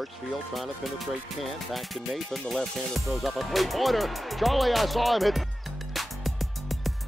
Burchfield trying to penetrate Kent. Back to Nathan. The left-hander throws up a three-pointer. Charlie, I saw him hit.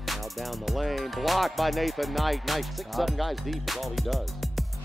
Now down the lane. Blocked by Nathan Knight. Nice. Six, seven guys deep is all he does.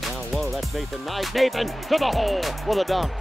Down low. That's Nathan Knight. Nathan to the hole with a dunk.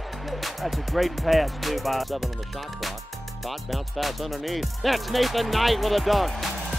That's a great pass, too, by Seven on the shot clock. Todd bounce pass underneath. That's Nathan Knight with a dunk.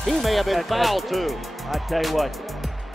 He may have been That- that- fouled too. I tell you what,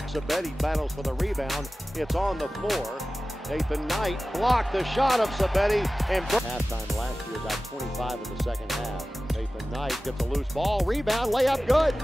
Sabetti battles for the rebound. It's on the floor. Nathan Knight blocked the shot of Sabetti and halftime last year got 25 in the second half. Nathan Knight gets a loose ball, rebound, layup, good.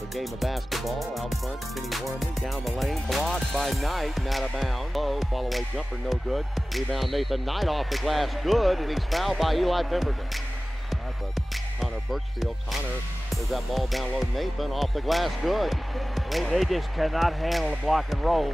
The game of basketball out front. Kenny Wormley down the lane, blocked by Knight and out of bounds. Low follow away jumper, no good. Rebound Nathan Knight off the glass, good, and he's fouled by Eli Pemberton. Uh, but Connor Burchfield, Connor is that ball down low. Nathan off the glass, good. they, they just cannot handle the block and roll.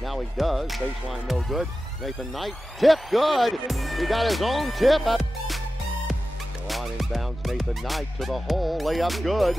Now he does. Baseline no good. Nathan Knight tip good. He got his own tip up. So on inbounds Nathan Knight to the hole. Layup good.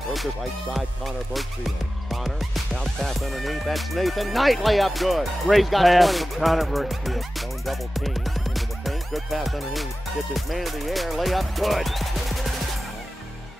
Focus right side Connor Burchfield. Connor bounce pass underneath. That's Nathan Knight. Layup good. Great He's got pass 20. from Connor Burchfield. Zone double team into the paint. Good pass underneath. Gets his man in the air. Layup good.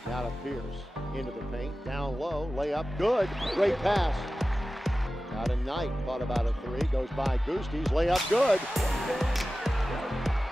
Now to Pierce into the paint. Down low. Layup good. Great pass. Now to Knight. Thought about a three. Goes by Goosty's. Layup good.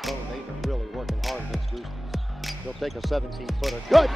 Oh, Nathan really working hard against Goosty's. He'll take a 17 footer. Good.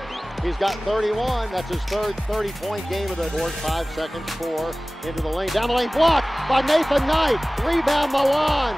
He's got 31. That's his third 30 point game of the board. Five seconds. Four into the lane. Down the lane. Blocked by Nathan Knight. Rebound Milan.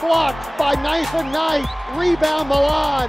Blocked by Nathan Knight. Rebound Milan.